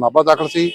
ਨਾਭਾ ਦਾਖਲ ਸੀ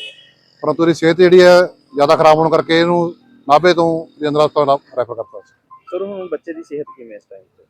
ਪਰੰਤੂ ਇਹਦੀ ਸਿਹਤ ਜਿਹੜੀ ਹੈ ਜ਼ਿਆਦਾ ਖਰਾਬ ਹੋਣ ਕਰਕੇ ਇਹਨੂੰ ਨਾਭੇ ਤੋਂ ਰਜਿੰਦਰਾ ਹਸਪਤਾਲ ਰੈਫਰ ਕਰਤਾ ਸੀ। ਸਰ ਹੁਣ ਬੱਚੇ ਦੀ ਸਿਹਤ ਕਿਵੇਂ ਇਸ ਟਾਈਮ ਤੇ?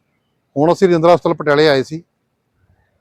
ਹੁਣ ਅਸੀਂ ਰਜਿੰਦਰਾ ਹਸਪਤਾਲ ਪਟਿਆਲੇ ਆਏ ਸੀ।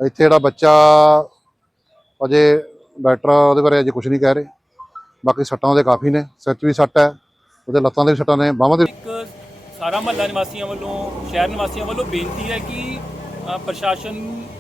ਇੱਥੇ ਜਿਹੜਾ ਬੱਚਾ ਅਜੇ ਡਾਕਟਰ ਉਹਦੇ ਬਾਰੇ ਅਜੇ ਕੁਝ ਨਹੀਂ ਕਹਿ ਰਹੇ। ਬਾਕੀ ਸੱਟਾਂ ਉਹਦੇ ਕਾਫੀ ਨੇ ਸਿਰ 'ਚ ਵੀ ਸੱਟ ਹੈ ਉਹਦੇ ਲੱਤਾਂ ਦੇ ਵੀ ਸੱਟਾਂ ਨੇ ਬਾਹਾਂ ਦੇ ਇੱਕ ਸਾਰਾ ਮਹੱਲਾ ਨਿਵਾਸੀਆਂ ਵੱਲੋਂ ਸ਼ਹਿਰ ਨਿਵਾਸੀਆਂ ਵੱਲੋਂ ਬੇਨਤੀ ਹੈ ਕਿ ਪ੍ਰਸ਼ਾਸਨ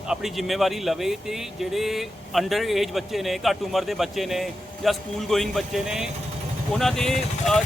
ਆਪਣੀ ਜ਼ਿੰਮੇਵਾਰੀ ਲਵੇ ਤੇ ਜਿਹੜੇ ਅੰਡਰ ਏਜ ਬੱਚੇ ਨੇ, ਘੱਟ ਉਮਰ ਦੇ ਬੱਚੇ ਨੇ ਜਾਂ ਸਕੂਲ ਗੋਇੰਗ ਬੱਚੇ ਨੇ, ਉਹਨਾਂ ਦੇ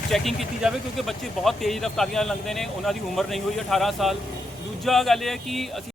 ਚੈਕਿੰਗ ਕੀਤੀ ਜਾਵੇ ਕਿਉਂਕਿ ਬੱਚੇ ਬਹੁਤ ਤੇਜ਼ ਰਫ਼ਤਾਰੀਆਂ ਲੰਘਦੇ ਨੇ, ਉਹਨਾਂ ਦੀ ਉਮਰ ਨਹੀਂ ਹੋਈ 18 ਸਾਲ। ਦੂਜਾ ਗੱਲ ਇਹ ਹੈ ਕਿ ਅਸੀਂ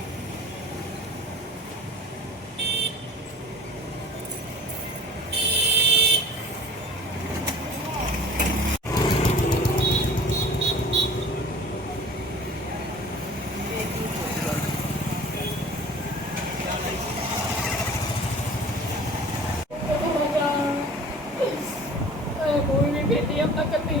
भी बेटी अब तक करती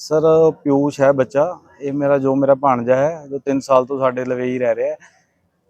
ਸਰ ਪਿਊਸ਼ ਹੈ ਬੱਚਾ ਇਹ ਮੇਰਾ ਜੋ ਮੇਰਾ ਭਾਣਜਾ ਹੈ ਜੋ 3 ਸਾਲ ਤੋਂ ਸਾਡੇ ਲਵੇ ਹੀ ਰਹਿ ਰਿਹਾ ਹੈ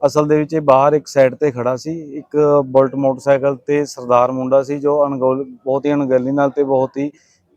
ਅਸਲ ਦੇ ਵਿੱਚ ਇਹ ਬਾਹਰ ਇੱਕ ਸਾਈਡ ਤੇ ਖੜਾ ਸੀ, ਇੱਕ ਬੁਲਟ ਮੋਟਰਸਾਈਕਲ ਤੇ ਸਰਦਾਰ ਮੁੰਡਾ ਸੀ ਜੋ ਅਣਗੌਲ, ਬਹੁਤ ਹੀ ਅਣਗਹਿਲੀ ਨਾਲ ਤੇ ਬਹੁਤ ਹੀ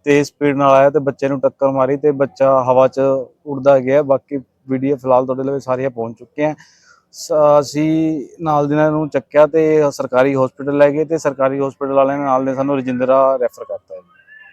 ਤੇਜ਼ ਸਪੀਡ ਨਾਲ ਆਇਆ ਤੇ ਬੱਚੇ ਨੂੰ ਟੱਕਰ ਮਾਰੀ ਤੇ ਬੱਚਾ ਹਵਾ 'ਚ ਉੱਡਦਾ ਗਿਆ। ਬਾਕੀ ਵੀਡੀਓ ਫਿਲਹਾਲ ਤੁਹਾਡੇ ਲਈ ਸਾਰੀਆਂ ਪਹੁੰਚ ਚੁੱਕੀਆਂ ਅਸੀਂ ਨਾਲ ਦੀ ਨਾਲ ਇਹਨੂੰ ਚੱਕਿਆ ਤੇ ਸਰਕਾਰੀ ਹਸਪੀਟਲ ਲੈ ਗਏ ਤੇ ਸਰਕਾਰੀ ਹਸਪੀਟਲ ਵਾਲਿਆਂ ਨੇ ਨਾਲ ਨੇ ਸਾਨੂੰ ਰਜਿੰਦਰਾ ਰੈਫਰ ਕਰਤਾ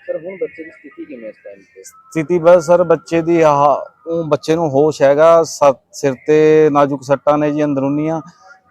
ਸਰ ਹੁਣ ਬੱਚੇ ਦੀ ਸਥਿਤੀ ਕਿਵੇਂ ਹੈ ਇਸ ਟਾਈਮ ਤੇ ਸਥਿਤੀ ਬਸ ਸਰ ਬੱਚੇ ਦੀ ਆਹ ਉਹ ਬੱਚੇ ਨੂੰ ਹੋਸ਼ ਹੈਗਾ ਸ- ਸਿਰ ਤੇ ਨਾਜ਼ੁਕ ਸੱਟਾਂ ਨੇ ਜੀ ਅੰਦਰੂਨੀਆਂ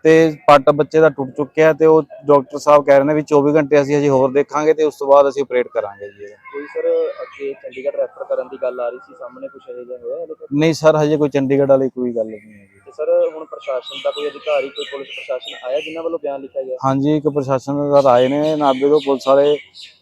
ਤੇ ਪੱਟ ਬੱਚੇ ਦਾ ਟੁੱਟ ਚੁੱਕਿਆ ਤੇ ਉਹ ਡਾਕਟਰ ਸਾਹਿਬ ਕਹਿ ਰਹੇ ਨੇ ਵੀ 24 ਘੰਟੇ ਅਸੀਂ ਹਜੇ ਹੋਰ ਦੇਖਾਂਗੇ ਤੇ ਉਸ ਤੋਂ ਬਾਅਦ ਅਸੀਂ ਆਪਰੇਟ ਕਰਾਂਗੇ ਜੀ ਇਹਦਾ। ਕੋਈ ਸਰ ਅੱਗੇ ਚੰਡੀਗੜ੍ਹ ਰੈਫਰ ਕਰਨ ਦੀ ਗੱਲ ਆ ਰਹੀ ਸੀ ਸਾਹਮਣੇ ਕੁਝ ਇਹੋ ਜਿਹਾ ਹੋਇਆ ਇਹਦੇ ਤੇ? ਨਹੀਂ ਸਰ ਹਜੇ ਕੋਈ ਚੰਡੀਗੜ੍ਹ ਵਾਲੀ ਕੋਈ ਗੱਲ ਨਹੀਂ ਤੇ ਸਰ ਹੁਣ ਪ੍ਰਸ਼ਾਸਨ ਦਾ ਕੋਈ ਅਧਿਕਾਰੀ ਕੋਈ ਪੁਲਿਸ ਪ੍ਰਸ਼ਾਸਨ ਆਇਆ ਜਿਨ੍ਹਾਂ ਵੱਲੋਂ ਬਿਆਨ ਲਿਖਿਆ ਗਿਆ ਹਾਂਜੀ ਇੱਕ ਪ੍ਰਸ਼ਾਸਨਦਾਰ ਆਏ ਨੇ ਨਾਭੇ ਤੋਂ ਪੁਲਿਸ ਵਾਲੇ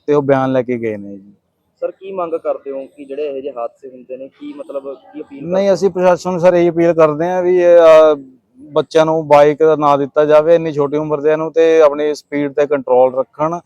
ਤੇ ਉਹ ਬਿਆਨ ਲੈ ਕੇ ਗਏ ਨੇ ਜੀ। ਸਰ ਕੀ ਮੰਗ ਕਰਦੇ ਹੋ ਕਿ ਜਿਹੜੇ ਇਹੋ ਜਿਹੇ ਹਾਦਸੇ ਹੁੰਦੇ ਨੇ ਕੀ ਮਤਲਬ ਕੀ ਅਪੀਲ ਨਹੀਂ ਅਸੀਂ ਪ੍ਰਸ਼ਾਸਨ ਨੂੰ ਸਰ ਇਹ ਅਪੀਲ ਕਰਦੇ ਹਾਂ ਵੀ ਇਹ, ਅਹ, ਬੱਚਿਆਂ ਨੂੰ ਬਾਈਕ ਦਾ ਨਾ ਦਿੱਤਾ ਜਾਵੇ ਇੰਨੀ ਛੋਟੀ ਉਮਰ ਦੇ ਨੂੰ ਤੇ ਆਪਣੀ ਸਪੀਡ ਤੇ ਕੰਟਰੋਲ ਰੱਖਣ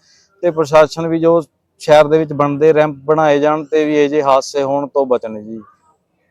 ਤੇ ਪ੍ਰਸ਼ਾਸਨ ਵੀ ਜੋ ਸ਼ਹਿਰ ਦੇ ਵਿੱਚ ਬਣਦੇ ਰੈਂਪ ਬਣਾਏ ਜਾਣ ਤੇ ਵੀ ਇਹ ਜਿਹੇ ਹਾਦਸੇ ਹੋਣ ਤੋਂ ਬਚਣ ਜੀ।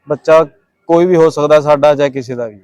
ਬੱਚਾ ਕੋਈ ਵੀ ਹੋ ਸਕਦਾ ਸਾਡਾ ਚਾਹੇ ਕਿਸੇ ਦਾ ਵੀ।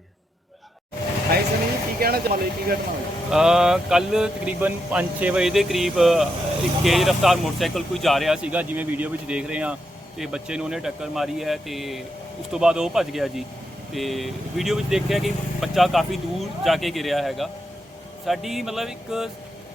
ਹਾਈ ਸਨੀ ਕੀ ਕਹਿਣਾ ਚਾਹੁੰਦੇ ਕੀ ਘਟਨਾ ਹੋਈ? ਕੱਲ ਤਕਰੀਬਨ 5-6 ਵਜੇ ਦੇ ਕਰੀਬ ਇੱਕ ਤੇਜ਼ ਰਫ਼ਤਾਰ ਮੋਟਰਸਾਈਕਲ ਕੋਈ ਜਾ ਰਿਹਾ ਸੀਗਾ, ਜਿਵੇਂ ਵੀਡੀਓ ਵਿੱਚ ਦੇਖ ਰਹੇ ਹਾਂ ਤੇ ਬੱਚੇ ਨੂੰ ਉਹਨੇ ਟੱਕਰ ਮਾਰੀ ਹੈ ਤੇ ਉਸ ਤੋਂ ਬਾਅਦ ਉਹ ਭੱਜ ਗਿਆ ਜੀ। ਤੇ ਵੀਡੀਓ ਵਿੱਚ ਦੇਖਿਆ ਕਿ ਬੱਚਾ ਕਾਫੀ ਦੂਰ ਜਾ ਕੇ ਗਿਰਿਆ ਹੈਗਾ। ਸਾਡੀ ਮਤਲਬ ਇੱਕ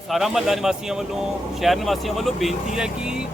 ਸਾਰਾ ਮਹੱਲਾ ਨਿਵਾਸੀਆਂ ਵੱਲੋਂ, ਸ਼ਹਿਰ ਨਿਵਾਸੀਆਂ ਵੱਲੋਂ ਬੇਨਤੀ ਹੈ ਕਿ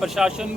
ਪ੍ਰਸ਼ਾਸਨ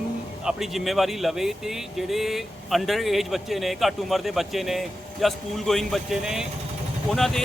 ਆਪਣੀ ਜ਼ਿੰਮੇਵਾਰੀ ਲਵੇ ਤੇ ਜਿਹੜੇ ਅੰਡਰ ਏਜ ਬੱਚੇ ਨੇ, ਘੱਟ ਉਮਰ ਦੇ ਬੱਚੇ ਨੇ ਜਾਂ ਸਕੂਲ ਗੋਇੰਗ ਬੱਚੇ ਨੇ ਉਹਨਾਂ ਦੇ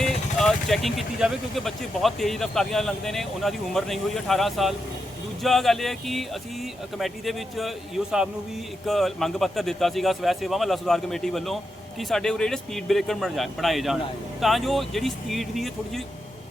ਚੈਕਿੰਗ ਕੀਤੀ ਜਾਵੇ ਕਿਉਂਕਿ ਬੱਚੇ ਬਹੁਤ ਤੇਜ਼ ਰਫ਼ਤਾਰੀਆਂ ਲੰਘਦੇ ਨੇ ਉਹਨਾਂ ਦੀ ਉਮਰ ਨਹੀਂ ਹੋਈ 18 ਸਾਲ। ਦੂਜਾ ਗੱਲ ਇਹ ਹੈ ਕਿ ਅਸੀਂ ਕਮੇਟੀ ਦੇ ਵਿੱਚ ਈਓ ਸਾਹਿਬ ਨੂੰ ਵੀ ਇੱਕ ਮੰਗ ਪੱਤਰ ਦਿੱਤਾ ਸੀਗਾ ਸਵੈ ਸੇਵਾ ਮਹੱਲਾ ਸੁਧਾਰ ਕਮੇਟੀ ਵੱਲੋਂ ਕਿ ਸਾਡੇ ਉਰੇ ਜਿਹੜੇ ਸਪੀਡ ਬ੍ਰੇਕਰ ਬਣ ਜਾਣ ਬਣਾਏ ਜਾਣ। ਤਾਂ ਜੋ ਜਿਹੜੀ ਸਪੀਡ ਦੀ ਥੋੜੀ ਜਿਹੀ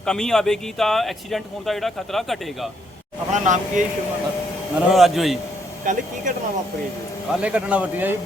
ਕਮੀ ਆਵੇਗੀ ਤਾਂ ਐਕਸੀਡੈਂਟ ਹੋਣ ਦਾ ਜਿਹੜਾ ਖਤਰਾ ਘਟੇਗਾ। ਆਪਣਾ ਨਾਮ ਕੀ ਹੈ ਸ਼ੁਭਮਨ ਮੇਰਾ ਨਾਮ ਰਾਜੂ ਜੀ। ਕੱਲ ਕੀ ਘਟਨਾ ਵਾਪਰੀ ਜੀ? ਕੱਲ੍ਹ ਇਹ ਘਟਨਾ ਹੈ ਜੀ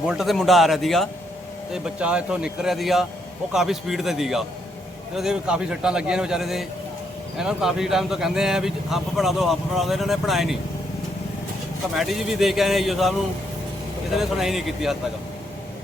ਬੁਲਟ ਤੇ ਮੁੰਡਾ ਆ ਰਿਹਾ ਸੀਗਾ ਤੇ ਬੱਚਾ ਇੱਥੋਂ ਨਿਕਲ ਰਿਹਾ ਸੀਗਾ। ਉਹ ਕਾਫੀ ਸਪੀਡ ਤੇ ਸੀਗਾ। ਤੇ ਉਹਦੇ ਕਾਫੀ ਸੱਟਾਂ ਲੱਗੀਆਂ ਨੇ ਵਿਚਾਰੇ ਦੇ। ਇਹਨਾਂ ਨੂੰ ਕਾਫੀ ਟਾਈਮ ਤੋਂ ਕਹਿੰਦੇ ਆ ਵੀ ਹੱਪ ਬਣਾ ਦਿਓ ਹੰਪ ਬਣਾ ਦਿਓ ਇਹਨਾਂ ਨੇ ਬਣਾਏ ਨਹੀਂ ਕਮੇਟੀ ਜੀ ਵੀ ਦੇ ਕੇ ਆਏ ਈਓ ਸਾਹਿਬ ਨੂੰ। ਕਿਸੇ ਨੇ ਸੁਣਾਈ ਨਹੀਂ ਕੀਤੀ ਹੱਦ ਤੱਕ।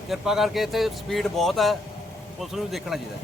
ਕਿਰਪਾ ਕਰਕੇ ਇੱਥੇ ਸਪੀਡ ਬਹੁਤ ਹੈ ਪੁਲਿਸ ਨੂੰ ਵੀ ਦੇਖਣਾ ਚਾਹੀਦਾ।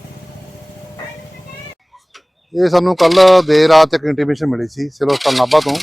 ਇਹ ਸਾਨੂੰ ਕੱਲ ਦੇਰ ਰਾਤ ਇੱਕ ਇੰਟੀਮੇਸ਼ਨ ਮਿਲੀ ਸੀ ਸਿਲੋ ਹਸਪਤਾਲ ਨਾਭਾ ਤੋਂ।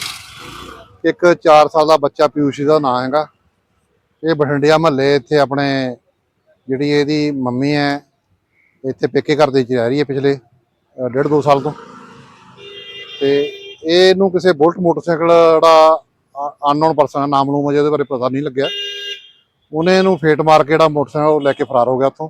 ਇੱਕ 4 ਸਾਲ ਦਾ ਬੱਚਾ ਪਿਊਸ਼ ਦਾ ਨਾਂ ਹੈਗਾ। ਇਹ ਬਠਿੰਡਿਆ ਮਹੱਲੇ ਇੱਥੇ ਆਪਣੇ ਜਿਹੜੀ ਇਹਦੀ ਮੰਮੀ ਹੈ ਇੱਥੇ ਪੇਕੇ ਘਰ ਦੇ ਵਿੱਚ ਰਹਿ ਰਹੀ ਹੈ ਪਿਛਲੇ ਡੇਢ ਦੋ ਸਾਲ ਤੋਂ। ਤੇ ਇਹਨੂੰ ਕਿਸੇ ਬੁਲਟ ਮੋਟਰਸਾਈਕਲ ਜਿਹੜਾ ਅਨਨੋਨ ਪਰਸਨ ਨਾਮ ਨੂੰ ਅਜੇ ਉਹਦੇ ਬਾਰੇ ਪਤਾ ਨਹੀਂ ਲੱਗਿਆ। ਉਹਨੇ ਇਹਨੂੰ ਫੇਟ ਮਾਰ ਕੇ ਜਿਹੜਾ ਮੋਟਰਸਾਈਕਲ ਉਹ ਲੈ ਕੇ ਫਰਾਰ ਹੋ ਗਿਆ ਉੱਥੋਂ।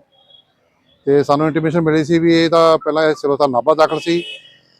ਤੇ ਸਾਨੂੰ ਇੰਟੀਮੇਸ਼ਨ ਮਿਲੀ ਸੀ ਵੀ ਇਹ ਤਾਂ ਪਹਿਲਾਂ ਇਹ ਸਿਵਲ ਹਸਪਤਾਲ ਨਾਭਾ ਦਾਖਲ ਸੀ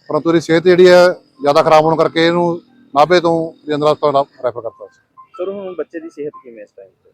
ਪਰੰਤੂ ਇਹਦੀ ਸਿਹਤ ਜਿਹੜੀ ਹੈ ਜ਼ਿਆਦਾ ਖਰਾਬ ਹੋਣ ਕਰਕੇ ਇਹਨੂੰ ਨਾਭੇ ਤੋਂ ਰਜਿੰਦਰਾ ਹਸਪਤਾਲ ਰੈਫਰ ਕਰਤਾ ਸੀ। ਸਰ ਹੁਣ ਬੱਚੇ ਦੀ ਸਿਹਤ ਕਿਵੇਂ ਇਸ ਟਾਈਮ ਤੇ?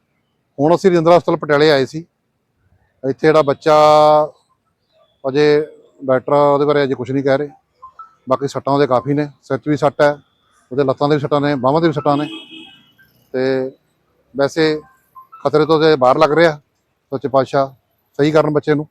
ਹੁਣ ਅਸੀਂ ਰਜਿੰਦਰਾ ਹਸਪਤਾਲ ਪਟਿਆਲੇ ਆਏ ਸੀ। ਇੱਥੇ ਜਿਹੜਾ ਬੱਚਾ ਅਜੇ ਡਾਕਟਰ ਉਹਦੇ ਬਾਰੇ ਅਜੇ ਕੁਝ ਨਹੀਂ ਕਹਿ ਰਹੇ। ਬਾਕੀ ਸੱਟਾਂ ਉਹਦੇ ਕਾਫੀ ਨੇ ਸਿਰ 'ਚ ਵੀ ਸੱਟ ਹੈ ਉਹਦੇ ਲੱਤਾਂ ਦੇ ਵੀ ਸੱਟਾਂ ਨੇ ਬਾਹਾਂ ਦੇ ਵੀ ਸੱਟਾਂ ਨੇ। ਤੇ ਵੈਸੇ ਖਤਰੇ ਤੋਂ ਤੇ ਬਾਹਰ ਲੱਗ ਰਿਹਾ ਸੱਚੇ ਪਾਤਸ਼ਾਹ ਸਹੀ ਕਰਨ ਬੱਚੇ ਨੂੰ।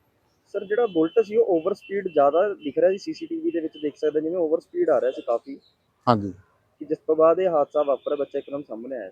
ਸਰ ਜਿਹੜਾ ਬੁਲਟ ਸੀ ਉਹ ਓਵਰ ਸਪੀਡ ਜ਼ਿਆਦਾ ਦਿਖ ਰਿਹਾ ਸੀ ਸੀਸੀਟੀਵੀ ਦੇ ਵਿੱਚ ਦੇਖ ਸਕਦੇ ਜਿਵੇਂ ਓਵਰ ਸਪੀਡ ਆ ਰਿਹਾ ਸੀ ਕਾਫੀ। ਹਾਂਜੀ। ਕਿ ਜਿਸ ਤੋਂ ਬਾਅਦ ਇਹ ਹਾਦਸਾ ਵਾਪਰਿਆ ਬੱਚਾ ਇੱਕਦਮ ਸਾਹਮਣੇ ਆਇਆ।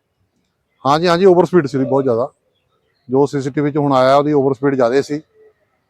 ਹਾਂਜੀ ਹਾਂਜੀ ਓਵਰ ਸਪੀਡ ਸੀ ਬਹੁਤ ਜ਼ਿਆਦਾ। ਜੋ ਸੀਸੀਟੀਵੀ 'ਚ ਹੁਣ ਆਇਆ ਉਹਦੀ ਓਵਰ ਸਪੀਡ ਜ਼ਿਆਦਾ ਸੀ।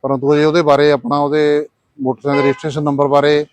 ਪਰੰਤੂ ਅਜੇ ਉਹਦੇ ਬਾਰੇ ਆਪਣਾ ਉਹਦੇ ਮੋਟਰਸਾਈਕਲ ਦੇ ਰਜਿਸਟ੍ਰੇਸ਼ਨ ਨੰਬਰ ਬਾਰੇ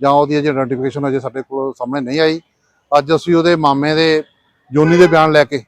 ਜਾਂ ਉਹਦੀ ਅਜੇ ਆਇਡੈਂਟੀਫਿਕੇਸ਼ਨ ਅਜੇ ਸਾਡੇ ਕੋਲ ਸਾਹਮਣੇ ਨਹੀਂ ਆਈ। ਅੱਜ ਅਸੀਂ ਉਹਦੇ ਮਾਮੇ ਦੇ ਜੋਨੀ ਦੇ ਬਿਆਨ ਲੈ ਕੇ,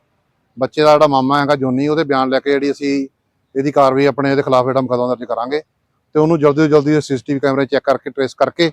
ਬੱਚੇ ਦਾ ਜਿਹੜਾ ਮਾਮਾ ਹੈਗਾ ਜੋਨੀ, ਉਹਦੇ ਬਿਆਨ ਲੈ ਕੇ ਜਿਹੜੀ ਅਸੀਂ ਇਹਦੀ ਕਾਰਵਾਈ ਆਪਣੇ ਇਹਦੇ ਖਿਲਾਫ ਜਿਹੜਾ ਮੁਕੱਦਮਾ ਦਰਜ ਕਰਾਂਗੇ ਤੇ ਉਹਨੂੰ ਜਲਦੀ ਤੋਂ ਜਲਦੀ ਸੀਸੀਟੀਵੀ ਕੈਮਰੇ ਚੈੱਕ ਕਰਕੇ, ਟ੍ਰੇਸ ਕਰਕੇ,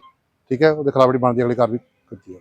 ਠੀਕ ਹੈ, ਉਹਦੇ ਖਿਲਾਫ ਜਿਹੜੀ ਬਣਦੀ ਅਗਲੀ ਕਾਰਵਾਈ ਕੀਤੀ ਹੈ